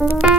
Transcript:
Bye.